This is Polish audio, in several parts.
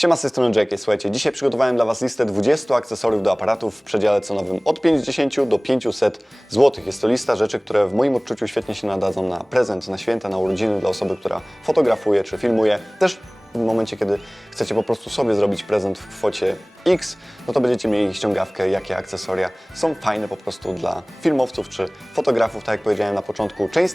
Siema, z tej strony JK. Słuchajcie, dzisiaj przygotowałem dla Was listę 20 akcesoriów do aparatów w przedziale cenowym od 50 do 500 zł. Jest to lista rzeczy, które w moim odczuciu świetnie się nadadzą na prezent, na święta, na urodziny dla osoby, która fotografuje czy filmuje. Też w momencie, kiedy chcecie po prostu sobie zrobić prezent w kwocie X, no to będziecie mieli ściągawkę, jakie akcesoria są fajne po prostu dla filmowców czy fotografów. Tak jak powiedziałem na początku, część z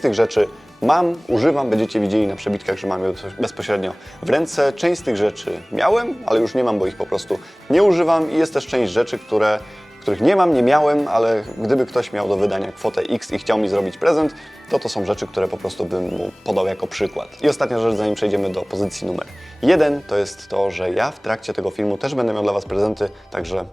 tych rzeczy mam, używam, będziecie widzieli na przebitkach, że mam je bezpośrednio w ręce. Część z tych rzeczy miałem, ale już nie mam, bo ich po prostu nie używam i jest też część rzeczy, które których nie mam, nie miałem, ale gdyby ktoś miał do wydania kwotę X i chciał mi zrobić prezent, to to są rzeczy, które po prostu bym mu podał jako przykład. I ostatnia rzecz, zanim przejdziemy do pozycji numer jeden, to jest to, że ja w trakcie tego filmu też będę miał dla Was prezenty, także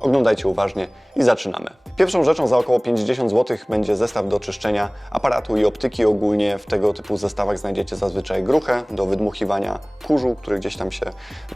oglądajcie uważnie i zaczynamy. Pierwszą rzeczą za około 50 zł będzie zestaw do czyszczenia aparatu i optyki. Ogólnie w tego typu zestawach znajdziecie zazwyczaj gruchę do wydmuchiwania kurzu, który gdzieś tam się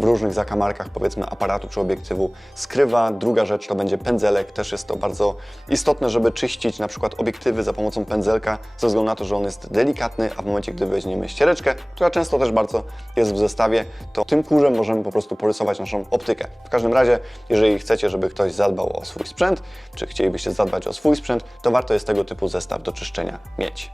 w różnych zakamarkach, powiedzmy, aparatu czy obiektywu skrywa. Druga rzecz to będzie pędzelek. Też jest to bardzo istotne, żeby czyścić na przykład obiektywy za pomocą pędzelka, ze względu na to, że on jest delikatny, a w momencie, gdy weźmiemy ściereczkę, która często też bardzo jest w zestawie, to tym kurzem możemy po prostu porysować naszą optykę. W każdym razie, jeżeli chcecie, żeby ktoś zadbał o swój sprzęt, czy chcielibyście zadbać o swój sprzęt, to warto jest tego typu zestaw do czyszczenia mieć.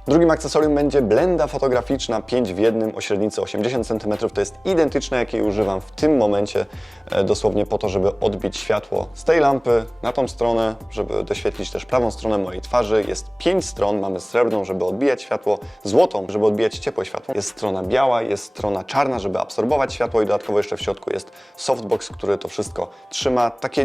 Drugim akcesorium będzie blenda fotograficzna 5 w 1 o średnicy 80 cm. To jest identyczne, jakiej używam w tym momencie, e, dosłownie po to, żeby odbić światło z tej lampy na tą stronę, żeby doświetlić też prawą stronę mojej twarzy. Jest 5 stron, mamy srebrną, żeby odbijać światło, złotą, żeby odbijać ciepłe światło. Jest strona biała, jest strona czarna, żeby absorbować światło i dodatkowo jeszcze w środku jest softbox, który to wszystko trzyma. Takie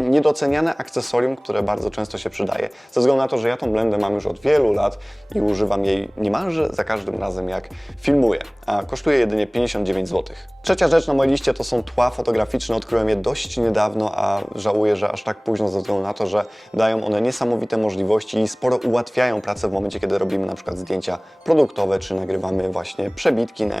niedoceniane akcesorium, które bardzo często się przydaje. Ze względu na to, że ja tą blendę mam już od wielu lat i używam jej niemalże za każdym razem, jak filmuję, a kosztuje jedynie 59 zł. Trzecia rzecz na mojej liście to są tła fotograficzne. Odkryłem je dość niedawno, a żałuję, że aż tak późno ze względu na to, że dają one niesamowite możliwości i sporo ułatwiają pracę w momencie, kiedy robimy na przykład zdjęcia produktowe, czy nagrywamy właśnie przebitki na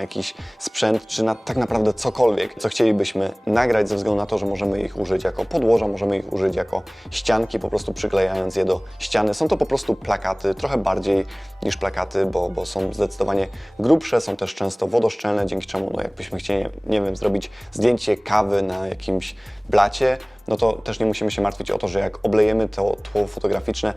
jakiś sprzęt, czy na tak naprawdę cokolwiek, co chcielibyśmy nagrać, ze względu na to, że możemy ich użyć jako podłoża, możemy ich użyć jako ścianki, po prostu przyklejając je do ściany. Są to po prostu plakaty, trochę bardziej niż plakaty, bo, bo są zdecydowanie grubsze, są też często wodoszczelne, dzięki czemu, no jakbyśmy chcieli, nie wiem, zrobić zdjęcie kawy na jakimś blacie, no to też nie musimy się martwić o to, że jak oblejemy to tło fotograficzne,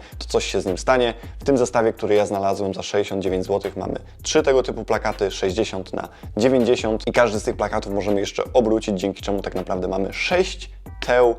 to coś się z nim stanie. W tym zestawie, który ja znalazłem za 69 zł, mamy trzy tego typu plakaty, 60 na 90 i każdy z tych plakatów możemy jeszcze obrócić, dzięki czemu tak naprawdę mamy 6 teł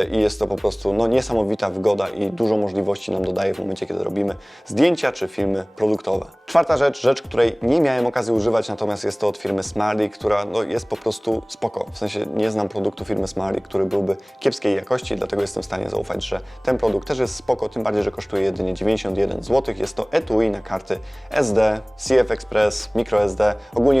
i jest to po prostu no, niesamowita wygoda i dużo możliwości nam dodaje w momencie, kiedy robimy zdjęcia czy filmy produktowe. Czwarta rzecz, rzecz, której nie miałem okazji używać, natomiast jest to od firmy Smarty, która no, jest po prostu spoko. W sensie nie znam produktu firmy Smarty, który byłby kiepskiej jakości, dlatego jestem w stanie zaufać, że ten produkt też jest spoko, tym bardziej, że kosztuje jedynie 91 zł. Jest to etui na karty SD, CF Express, microSD. Ogólnie,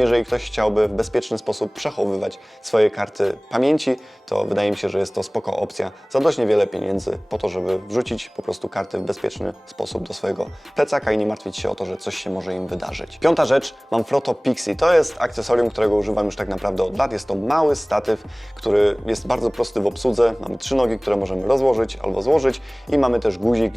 jeżeli ktoś chciałby w bezpieczny sposób przechowywać swoje karty pamięci, to wydaje mi się, że jest to spoko opcja za dość niewiele pieniędzy po to, żeby wrzucić po prostu karty w bezpieczny sposób do swojego plecaka i nie martwić się o to, że coś się może im wydarzyć. Piąta rzecz, mam Froto Pixie. To jest akcesorium, którego używam już tak naprawdę od lat. Jest to mały statyw, który jest bardzo prosty w obsłudze. Mamy trzy nogi, które możemy rozłożyć albo złożyć i mamy też guzik,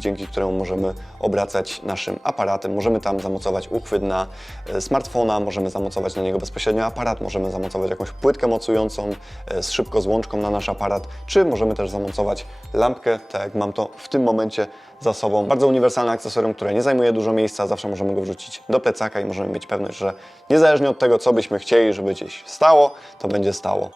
dzięki któremu możemy obracać naszym aparatem. Możemy tam zamocować uchwyt na e, smartfona, możemy zamocować na niego bezpośrednio aparat, możemy zamocować jakąś płytkę mocującą e, z szybko złączką na nasz aparat, czy możemy też zamocować lampkę, tak jak mam to w tym momencie za sobą. Bardzo uniwersalne akcesorium, które nie zajmuje dużo miejsca, zawsze możemy go wrzucić do plecaka i możemy mieć pewność, że niezależnie od tego, co byśmy chcieli, żeby gdzieś stało, to będzie stało.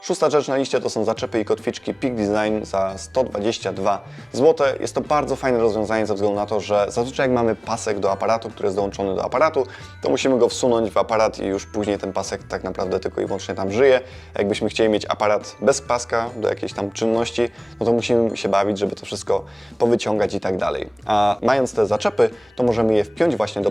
Szósta rzecz na liście to są zaczepy i kotwiczki Peak Design za 122 zł. Jest to bardzo fajne rozwiązanie ze względu na to, że zazwyczaj jak mamy pasek do aparatu, który jest dołączony do aparatu, to musimy go wsunąć w aparat i już później ten pasek tak naprawdę tylko i wyłącznie tam żyje. Jakbyśmy chcieli mieć aparat bez paska do jakiejś tam czynności, no to musimy się bawić, żeby to wszystko powyciągać i tak dalej. A mając te zaczepy, to możemy je wpiąć właśnie do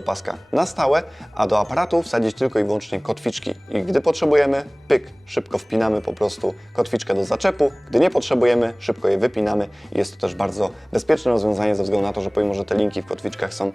paska na stałe, a do aparatu wsadzić tylko i wyłącznie kotwiczki. I gdy potrzebujemy, pyk, szybko wpinamy po prostu kotwiczkę do zaczepu. Gdy nie potrzebujemy, szybko je wypinamy i jest to też bardzo bezpieczne rozwiązanie ze względu na to, że pomimo, że te linki w kotwiczkach są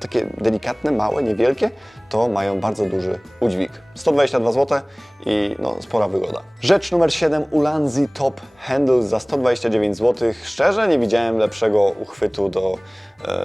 takie delikatne, małe, niewielkie, to mają bardzo duży udźwig. 122 zł i no, spora wygoda. Rzecz numer 7 Ulanzi Top Handle za 129 zł. Szczerze nie widziałem lepszego uchwytu do,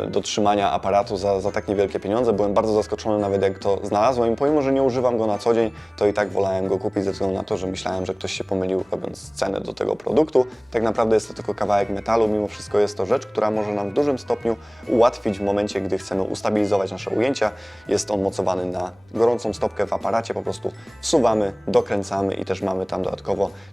do trzymania aparatu za, za tak niewielkie pieniądze. Byłem bardzo zaskoczony nawet jak to znalazłem i pomimo, że nie używam go na co dzień, to i tak wolałem go kupić ze względu na to, że myślałem, że ktoś się pomylił robiąc cenę do tego produktu. Tak naprawdę jest to tylko kawałek metalu, mimo wszystko jest to rzecz, która może nam w dużym stopniu ułatwić w momencie, gdy chcemy ustabilizować nasze ujęcia. Jest on mocowany na gorącą stopkę w aparacie, po prostu wsuwamy, dokręcamy i też mamy tam dodatkowo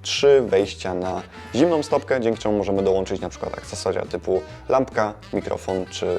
trzy wejścia na zimną stopkę, dzięki czemu możemy dołączyć na przykład akcesoria typu lampka, mikrofon czy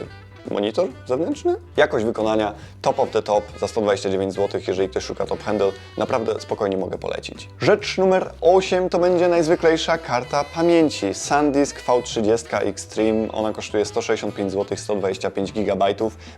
monitor zewnętrzny. Jakość wykonania top of the top za 129 zł, jeżeli ktoś szuka top handle, naprawdę spokojnie mogę polecić. Rzecz numer 8 to będzie najzwyklejsza karta pamięci. SanDisk V30 Extreme, ona kosztuje 165 zł, 125 GB.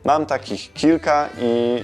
Mam takich kilka i,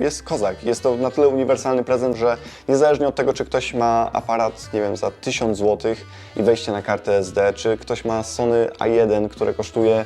i jest kozak. Jest to na tyle uniwersalny prezent, że niezależnie od tego, czy ktoś ma aparat, nie wiem, za 1000 zł i wejście na kartę SD, czy ktoś ma Sony A1, które kosztuje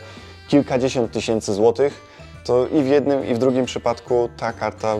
kilkadziesiąt tysięcy złotych, to i w jednym, i w drugim przypadku ta karta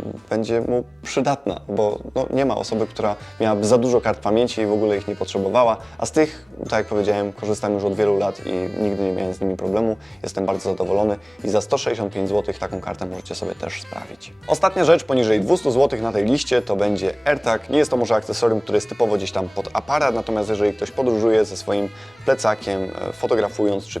będzie mu przydatna, bo no, nie ma osoby, która miałaby za dużo kart pamięci i w ogóle ich nie potrzebowała, a z tych, tak jak powiedziałem, korzystam już od wielu lat i nigdy nie miałem z nimi problemu. Jestem bardzo zadowolony i za 165 zł taką kartę możecie sobie też sprawić. Ostatnia rzecz poniżej 200 zł na tej liście to będzie AirTag. Nie jest to może akcesorium, które jest typowo gdzieś tam pod aparat, natomiast jeżeli ktoś podróżuje ze swoim plecakiem, e, fotografując czy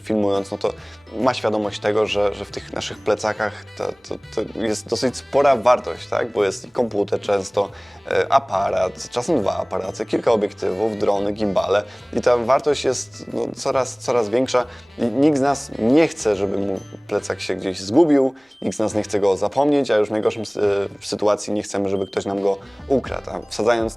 filmując, no to ma świadomość tego, że, że w tych naszych plecakach to, to, to jest dosyć spora wartość, tak? bo jest komputer często, e, aparat, czasem dwa aparaty, kilka obiektywów, drony, gimbale i ta wartość jest no, coraz, coraz większa i nikt z nas nie chce, żeby mu plecak się gdzieś zgubił, nikt z nas nie chce go zapomnieć, a już w najgorszym sy- w sytuacji nie chcemy, żeby ktoś nam go ukradł. A wsadzając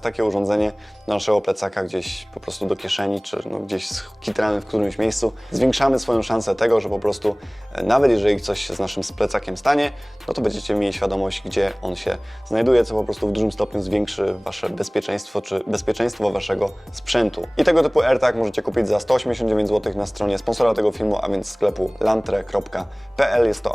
takie urządzenie do naszego plecaka gdzieś po prostu do kieszeni, czy no, gdzieś skitramy w którymś miejscu, zwiększamy swoją szansę tego, że po prostu e, nawet jeżeli coś z naszym plecakiem stanie, no to będziecie mieli świadomość, gdzie on się znajduje, co po prostu w dużym stopniu zwiększy wasze bezpieczeństwo, czy bezpieczeństwo waszego sprzętu. I tego typu AirTag możecie kupić za 189 zł na stronie sponsora tego filmu, a więc sklepu lantre.pl. Jest to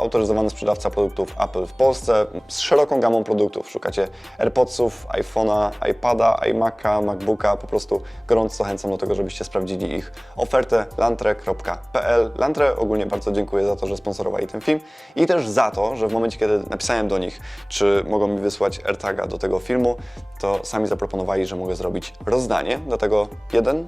autoryzowany sprzedawca produktów Apple w Polsce z szeroką gamą produktów. Szukacie AirPodsów, iPhone'a, iPada, iMac'a, MacBooka. Po prostu gorąco zachęcam do tego, żebyście sprawdzili ich ofertę lantre.pl. Lantre ogólnie bardzo dziękuję za to, że sponsorowali ten film i też za to, że w momencie, kiedy napisałem do nich, czy mogą mi wysłać AirTaga do tego filmu, to sami zaproponowali, że mogę zrobić rozdanie. Dlatego jeden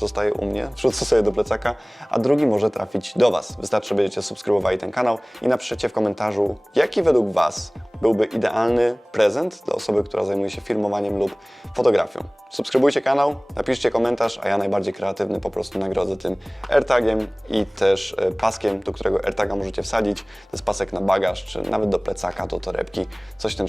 zostaje u mnie, wrzucę sobie do plecaka, a drugi może trafić do Was. Wystarczy, że będziecie subskrybowali ten kanał i napiszecie w komentarzu, jaki według Was byłby idealny prezent dla osoby, która zajmuje się filmowaniem lub fotografią. Subskrybujcie kanał, napiszcie komentarz, a ja najbardziej kreatywny po prostu nagrodzę tym AirTagiem i też e, paskiem, do którego AirTaga możecie wsadzić. To jest pasek na bagaż, czy nawet do plecaka, do torebki, coś w tym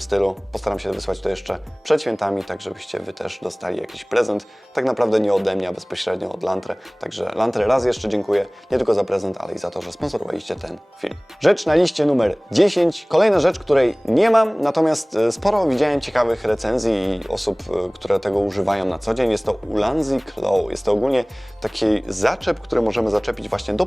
stylu. Postaram się wysłać to jeszcze przed świętami, tak żebyście Wy też dostali jakiś prezent. Tak naprawdę nie ode mnie, a bezpośrednio od Lantre. Także Lantre raz jeszcze dziękuję, nie tylko za prezent, ale i za to, że sponsorowaliście ten film. Rzecz na liście numer 10. Kolejna rzecz, której nie mam, natomiast e, sporo widziałem ciekawych recenzji i osób, e, które tego używają na co dzień. Jest to Ulanzi Claw. Jest to ogólnie taki zaczep, który możemy zaczepić właśnie do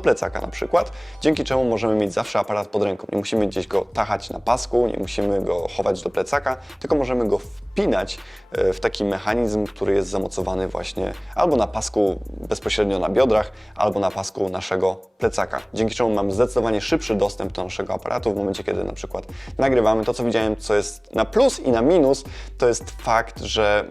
plecaka na przykład, dzięki czemu możemy mieć zawsze aparat pod ręką. Nie musimy gdzieś go tachać na pasku, nie musimy go chować do plecaka, tylko możemy go wpinać w taki mechanizm, który jest zamocowany właśnie albo na pasku bezpośrednio na biodrach, albo na pasku naszego plecaka. Dzięki czemu mamy zdecydowanie szybszy dostęp do naszego aparatu w momencie, kiedy na przykład nagrywamy. To, co widziałem, co jest na plus i na minus, to jest fakt, że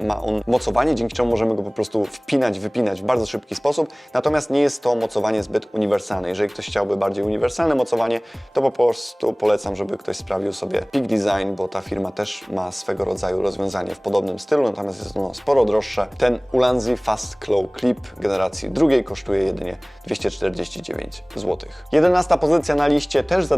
ma on mocowanie, dzięki czemu możemy go po prostu wpinać, wypinać w bardzo szybki sposób. Natomiast nie jest to mocowanie zbyt uniwersalne. Jeżeli ktoś chciałby bardziej uniwersalne mocowanie, to po prostu polecam, żeby ktoś sprawdził sobie Peak Design, bo ta firma też ma swego rodzaju rozwiązanie w podobnym stylu, natomiast jest ono sporo droższe. Ten Ulanzi Fast Claw Clip generacji drugiej kosztuje jedynie 249 zł. 11 pozycja na liście też za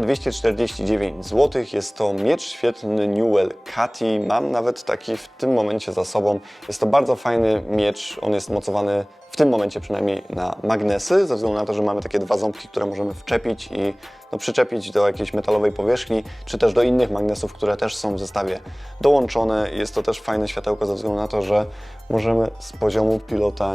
249 zł. Jest to miecz świetlny Newell Cati. Mam nawet taki w tym momencie za sobą. Jest to bardzo fajny miecz. On jest mocowany w tym momencie przynajmniej na magnesy, ze względu na to, że mamy takie dwa ząbki, które możemy wczepić i no, przyczepić do jakiejś metalowej powierzchni, czy też do innych magnesów, które też są w zestawie dołączone. Jest to też fajne światełko ze względu na to, że możemy z poziomu pilota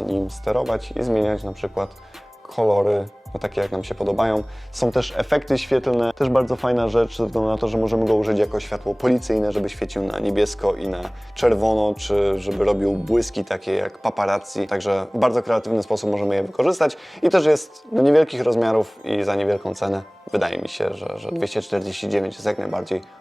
nim sterować i zmieniać na przykład kolory, no takie jak nam się podobają. Są też efekty świetlne, też bardzo fajna rzecz ze względu na to, że możemy go użyć jako światło policyjne, żeby świecił na niebiesko i na czerwono, czy żeby robił błyski takie jak paparazzi. Także w bardzo kreatywny sposób możemy je wykorzystać i też jest do niewielkich rozmiarów i za niewielką cenę wydaje mi się, że, że 249 jest jak najbardziej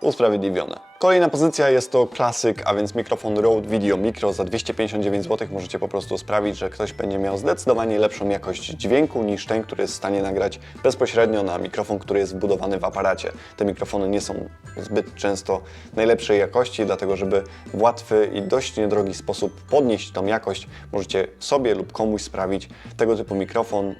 usprawiedliwione. Kolejna pozycja jest to klasyk, a więc mikrofon Rode Video Micro za 259 zł. Możecie po prostu sprawić, że ktoś będzie miał zdecydowanie lepszą jakość dźwięku niż ten, który jest w stanie nagrać bezpośrednio na mikrofon, który jest wbudowany w aparacie. Te mikrofony nie są zbyt często najlepszej jakości, dlatego żeby w łatwy i dość niedrogi sposób podnieść tą jakość, możecie sobie lub komuś sprawić tego typu mikrofon,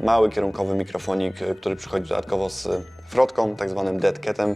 mały kierunkowy mikrofonik, y, który przychodzi dodatkowo z wrotką, tak zwanym dead catem,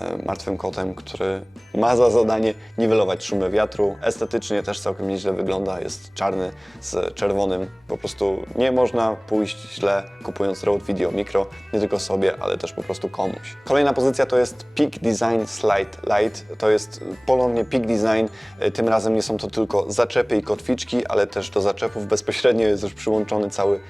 e, martwym kotem, który ma za zadanie niwelować szumy wiatru. Estetycznie też całkiem nieźle wygląda, jest czarny z czerwonym. Po prostu nie można pójść źle kupując Rode Video Micro, nie tylko sobie, ale też po prostu komuś. Kolejna pozycja to jest Peak Design Slide Light. To jest ponownie Peak Design. E, Tym razem nie są to tylko zaczepy i kotwiczki, ale też do zaczepów bezpośrednio jest już przyłączony cały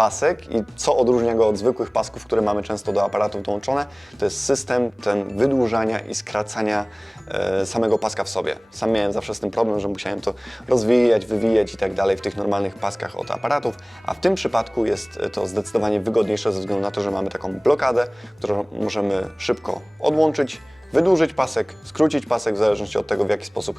pasek i co odróżnia go od zwykłych pasków, które mamy często do aparatów dołączone, to jest system ten wydłużania i skracania e, samego paska w sobie. Sam miałem zawsze z tym problem, że musiałem to rozwijać, wywijać i tak dalej w tych normalnych paskach od aparatów, a w tym przypadku jest to zdecydowanie wygodniejsze ze względu na to, że mamy taką blokadę, którą możemy szybko odłączyć, wydłużyć pasek, skrócić pasek w zależności od tego, w jaki sposób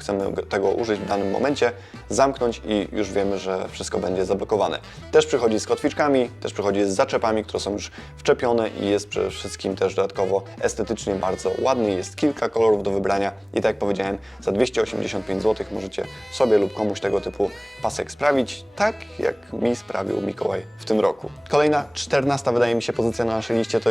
chcemy go- tego użyć w danym momencie, zamknąć i już wiemy, że wszystko będzie zablokowane. Też przychodzi z kotwiczkami, też przychodzi z zaczepami, które są już wczepione i jest przede wszystkim też dodatkowo estetycznie bardzo ładny. Jest kilka kolorów do wybrania i tak jak powiedziałem, za 285 zł możecie sobie lub komuś tego typu pasek sprawić, tak jak mi sprawił Mikołaj w tym roku. Kolejna, 14 wydaje mi się pozycja na naszej liście to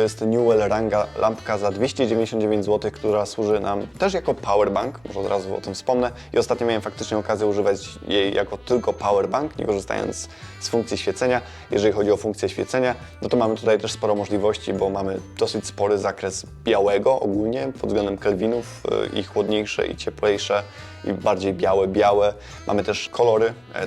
jest Newell Ranga lampka za 299 zł, która służy nam też jako powerbank, może od razu o tym wspomnę i ostatnio miałem faktycznie okazję używać jej jako tylko powerbank, nie korzystając z funkcji świecenia. Jeżeli chodzi o funkcję świecenia, no to mamy tutaj też sporo możliwości, bo mamy dosyć spory zakres białego ogólnie pod względem kelwinów y, i chłodniejsze i cieplejsze i bardziej białe, białe. Mamy też kolory, e,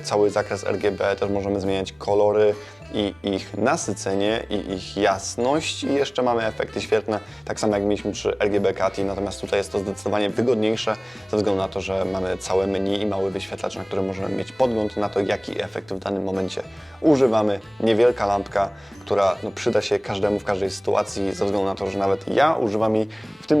cały zakres RGB, też możemy zmieniać kolory i ich nasycenie i ich jasność i jeszcze mamy efekty świetlne, tak samo jak mieliśmy przy RGB Cati, natomiast tutaj jest to zdecydowanie wygodniejsze ze względu na to, że mamy całe menu i mały wyświetlacz, na którym możemy mieć podgląd na to, jaki efekt w danym momencie używamy. Niewielka lampka, która no, przyda się każdemu w każdej sytuacji ze względu na to, że nawet ja używam jej w tym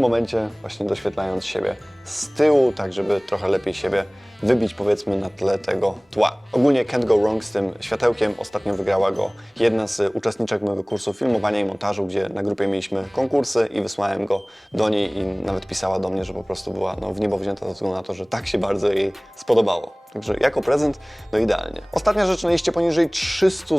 momencie właśnie doświetlając siebie z tyłu, tak żeby trochę lepiej siebie wybić powiedzmy na tle tego tła. Ogólnie Can't Go Wrong z tym światełkiem. Ostatnio wygrała go jedna z uczestniczek mojego kursu filmowania i montażu, gdzie na grupie mieliśmy konkursy i wysłałem go do niej i nawet pisała do mnie, że po prostu była no, w niebo wzięta ze względu na to, że tak się bardzo jej spodobało. Także jako prezent, no idealnie. Ostatnia rzecz na liście poniżej 300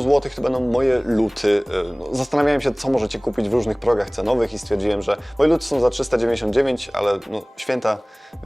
zł to będą moje luty. Yy, No, zastanawiałem się, co możecie kupić w różnych progach cenowych i stwierdziłem, że moje luty są za 399, ale no, święta,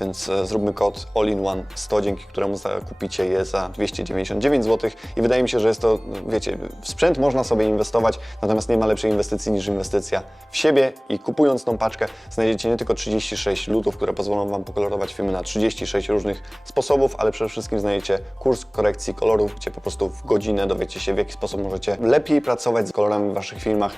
więc e, zróbmy kod all-in-one 100, dzięki któremu zakupicie je za 299 zł i wydaje mi się, że jest to, no, wiecie, w sprzęt można sobie inwestować, natomiast nie ma lepszej inwestycji niż inwestycja w siebie i kupując tą paczkę znajdziecie nie tylko 36 lutów, które pozwolą Wam pokolorować filmy na 36 różnych sposobów, ale przede wszystkim znajdziecie kurs korekcji kolorów, gdzie po prostu w godzinę dowiecie się, w jaki sposób możecie lepiej pracować z kolorami w Waszych filmach.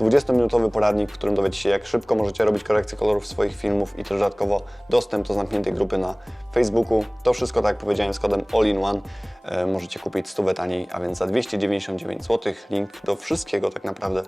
20-minutowy poradnik, w którym dowiecie się, jak szybko możecie robić korekcję kolorów swoich filmów i też dodatkowo dostęp do zamkniętej grupy na Facebooku. To wszystko, tak jak powiedziałem, z kodem all-in-one e, możecie kupić 100 taniej, a więc za 299 zł. Link do wszystkiego tak naprawdę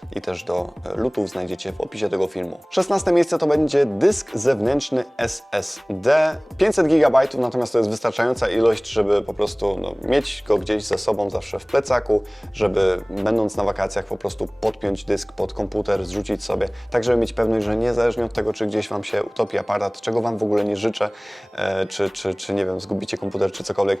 i też do e, lutów znajdziecie w opisie tego filmu. 16 miejsce to będzie dysk zewnętrzny SSD. 500 GB, natomiast to jest wystarczająca ilość, żeby po prostu no, mieć go gdzieś ze sobą zawsze w plecaku, żeby będąc na wakacjach po prostu podpiąć dysk pod komputer, zrzucić sobie, tak żeby mieć pewność, że niezależnie od tego, czy gdzieś Wam się utopi aparat, czego Wam w ogóle nie życzę, e, czy, czy, czy nie wiem, zgubicie komputer, czy cokolwiek,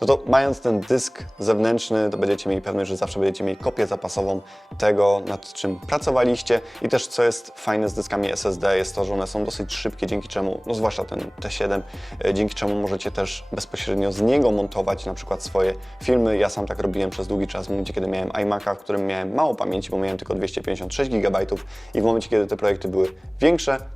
no to mając ten dysk zewnętrzny, to będziecie mieli pewność, że zawsze będziecie mieli kopię zapasową tego, nad czym pracowaliście. I też co jest fajne z dyskami SSD jest to, że one są dosyć szybkie, dzięki czemu, no zwłaszcza ten T7, e, dzięki czemu możecie też bezpośrednio z niego montować na przykład swoje filmy. Ja sam tak robiłem przez długi czas, w momencie kiedy miałem iMac'a, w którym miałem mało pamięci, bo miałem tylko 256 GB i w momencie kiedy te projekty były większe,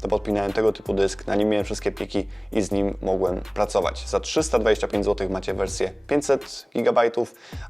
to podpinałem tego typu dysk, na nim miałem wszystkie pliki i z nim mogłem pracować. Za 325 zł macie wersję 500 GB,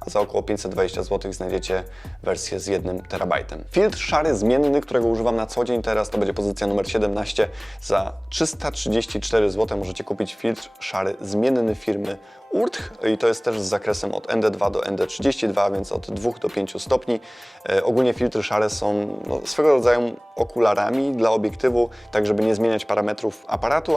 a za około 520 zł znajdziecie wersję z 1 terabajtem. Filtr szary zmienny, którego używam na co dzień teraz, to będzie pozycja numer 17. Za 334 zł możecie kupić filtr szary zmienny firmy Urch i to jest też z zakresem od ND2 do ND32, więc od 2 do 5 stopni. E, ogólnie filtry szare są no, swego rodzaju okularami dla obiektywu, tak żeby nie zmieniać parametrów aparatu,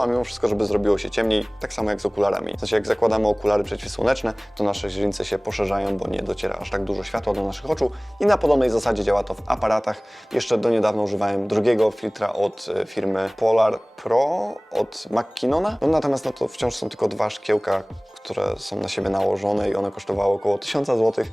a mimo wszystko, żeby zrobiło się ciemniej, tak samo jak z okularami. W sensie jak zakładamy okulary przeciwsłoneczne, to nasze źrenice się poszerzają, bo nie dociera aż tak dużo światła do naszych oczu i na podobnej zasadzie działa to w aparatach. Jeszcze do niedawna używałem drugiego filtra od e, firmy Polar Pro od McKinnona, no, natomiast no to wciąż są tylko dwa szkiełka, które są na siebie nałożone i one kosztowały około 1000 zł,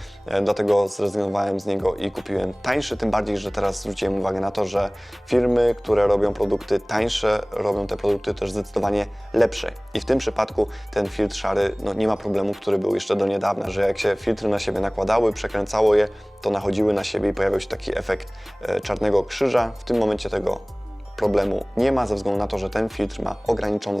e, dlatego zrezygnowałem z niego i kupiłem tańszy, tym bardziej, że teraz zwróciłem uwagę na to, że firmy, które robią produkty tańsze, robią te produkty też zdecydowanie lepsze. I w tym przypadku ten filtr szary no, nie ma problemu, który był jeszcze do niedawna, że jak się filtry na siebie nakładały, przekręcało je, to nachodziły na siebie i pojawiał się taki efekt e, czarnego krzyża. W tym momencie tego problemu nie ma, ze względu na to, że ten filtr ma ograniczony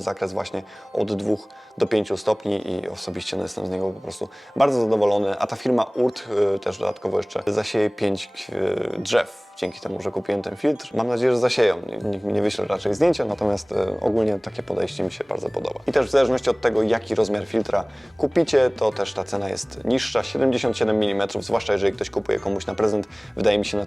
zakres właśnie od 2 do 5 stopni i osobiście no, jestem z niego po prostu bardzo zadowolony. A ta firma Urt y, też dodatkowo jeszcze zasieje 5 y, drzew dzięki temu, że kupiłem ten filtr. Mam nadzieję, że zasieją. Nikt mi nie wyśle raczej zdjęcia, natomiast y, ogólnie takie podejście mi się bardzo podoba. I też w zależności od tego, jaki rozmiar filtra kupicie, to też ta cena jest niższa. 77 mm, zwłaszcza jeżeli ktoś kupuje komuś na prezent, wydaje mi się na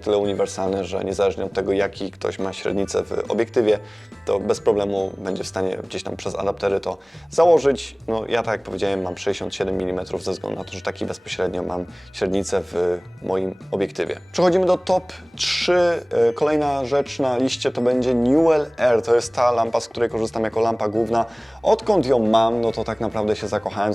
tyle uniwersalny, że niezależnie od tego, jaki ktoś ma średnicę w obiektywie, to bez problemu będzie w stanie gdzieś tam przez adaptery to założyć. No ja tak jak powiedziałem, mam 67 mm ze względu na to, że taki bezpośrednio mam średnicę w moim obiektywie. Przechodzimy do top 3. E, Kolejna rzecz na liście to będzie Newell Air. To jest ta lampa, z której korzystam jako lampa główna. Odkąd ją mam, no to tak naprawdę się zakochałem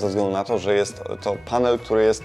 ze względu na to, że jest to panel, który jest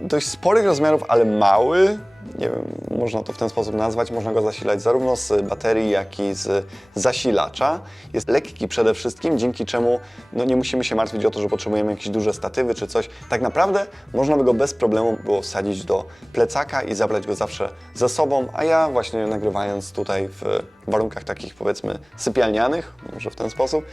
dość sporych rozmiarów, ale mały. Nie wiem, można to w ten sposób nazwać. Można go zasilać zarówno z baterii, jak i z zasilacza. Jest lekki przede wszystkim, dzięki czemu no, nie musimy się martwić o to, że potrzebujemy jakieś duże statywy czy coś. Tak naprawdę można by go bez problemu było wsadzić do plecaka i zabrać go zawsze ze sobą, a ja właśnie nagrywając tutaj w warunkach takich powiedzmy sypialnianych, może w ten sposób,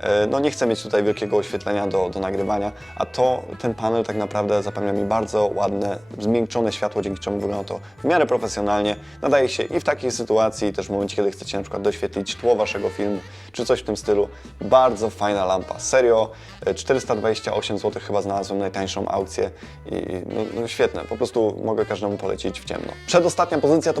e, no nie chcę mieć tutaj wielkiego oświetlenia do, do nagrywania, a to ten panel tak naprawdę zapewnia mi bardzo ładne, zmiękczone światło, dzięki czemu wygląda to w miarę profesjonalnie. Nadaje się i w takiej sytuacji, też w momencie, kiedy chcecie na przykład doświetlić tło waszego filmu, czy coś w tym stylu. Bardzo fajna lampa, serio. e, 428 zł chyba znalazłem najtańszą aukcję i no, no świetne, po prostu mogę każdemu polecić w ciemno. Przedostatnia pozycja to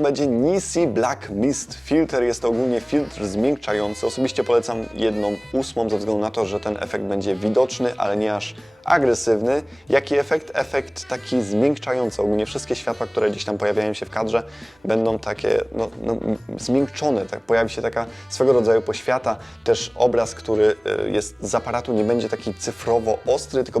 będzie Nisi Black Mist Filter. Jest to ogólnie filtr zmiękczający. Osobiście polecam jedną ósmą ze względu na to, że ten efekt będzie widoczny, ale nie aż agresywny. Jaki efekt? Efekt taki zmiękczający. Ogólnie wszystkie światła, które gdzieś tam pojawiają się w kadrze, będą takie no, no, zmiękczone. Tak? Pojawi się taka swego rodzaju poświata. Też obraz, który y, jest z aparatu, nie będzie taki cyfrowo ostry, tylko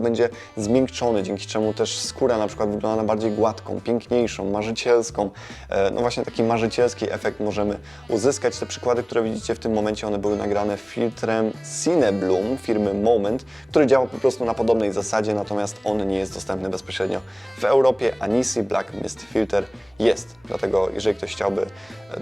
będzie zmiękczony, dzięki czemu też skóra na przykład wygląda na bardziej gładką, piękniejszą, marzycielską. E, No właśnie taki marzycielski efekt możemy uzyskać. Te przykłady, które widzicie w tym momencie, one były nagrane filtrem Cinebloom firmy Moment, który działa po prostu na podobnej zasadzie, natomiast on nie jest dostępny bezpośrednio w Europie, a Nisi Black Mist Filter jest. Dlatego jeżeli ktoś chciałby e,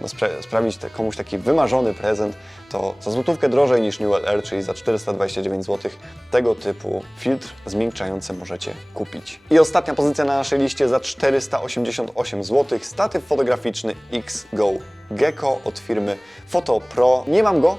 no, spra- sprawić te, komuś taki wymarzony prezent, to za złotówkę drożej niż Newell Air, czyli za 429 zł, tego typu filtr zmiękczający możecie kupić. I ostatnia pozycja na naszej liście za 488 zł, statyw fotograficzny X-Go Gecko od firmy Photo Pro. Nie mam go,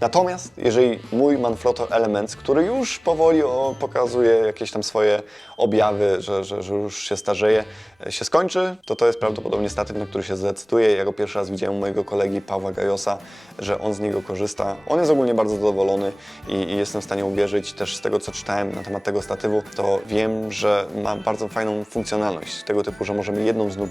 Natomiast jeżeli mój Manfrotto Elements, który już powoli o, pokazuje jakieś tam swoje objawy, że, że, że już się starzeje, się skończy, to to jest prawdopodobnie statyw, na który się zdecyduję. Ja go pierwszy raz widziałem u mojego kolegi Pawła Gajosa, że on z niego korzysta. On jest ogólnie bardzo zadowolony i, i jestem w stanie uwierzyć też z tego, co czytałem na temat tego statywu, to wiem, że ma bardzo fajną funkcjonalność tego typu, że możemy jedną z nóg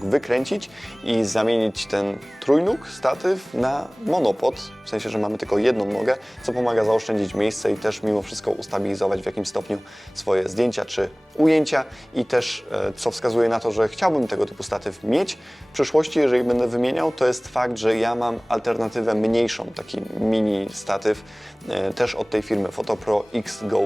wykręcić i zamienić ten trójnóg statyw na monopod, w sensie, że mamy tylko jedną nogę, co pomaga zaoszczędzić miejsce i też mimo wszystko ustabilizować w jakimś stopniu swoje zdjęcia czy ujęcia i też e, co wskazuje na to, że chciałbym tego typu statyw mieć. W przyszłości, jeżeli będę wymieniał, to jest fakt, że ja mam alternatywę mniejszą, taki mini statyw, e, też od tej firmy Photopro X Go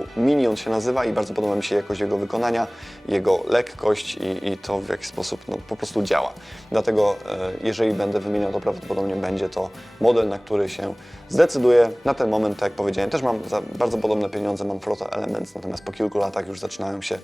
Mini. On się nazywa i bardzo podoba mi się jakość jego wykonania, jego lekkość i, i to w jaki sposób no, po prostu działa. Dlatego e, jeżeli będę wymieniał, to prawdopodobnie będzie to model, na który się zdecyduję. Na ten moment, tak jak powiedziałem, też mam bardzo podobne pieniądze, mam Flota Elements, natomiast po kilku latach już zaczynają się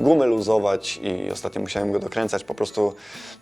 gumy luzować i ostatnio musiałem go dokręcać. Po prostu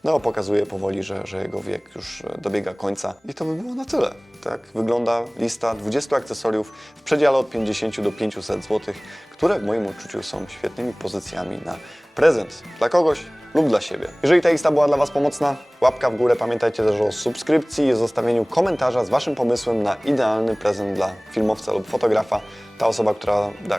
no, pokazuje powoli, że, że jego wiek już dobiega końca. I to by było na tyle. Tak wygląda lista 20 akcesoriów w przedziale od 50 do 500 zł, które w moim odczuciu są świetnymi pozycjami na prezent dla kogoś lub dla siebie. Jeżeli ta lista była dla Was pomocna, łapka w górę. Pamiętajcie też o subskrypcji i zostawieniu komentarza z Waszym pomysłem na idealny prezent dla filmowca lub fotografa. Ta osoba, która da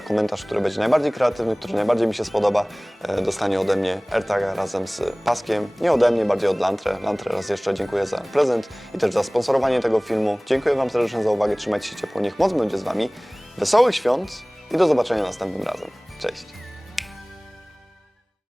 komentarz, który będzie najbardziej kreatywny, który najbardziej mi się spodoba, e, dostanie ode mnie AirTaga razem z paskiem. Nie ode mnie, bardziej od Lantre. Lantre raz jeszcze dziękuję za prezent i też za sponsorowanie tego filmu. Dziękuję Wam serdecznie za uwagę. Trzymajcie się ciepło. Niech moc będzie z Wami. Wesołych świąt i do zobaczenia następnym razem. Cześć!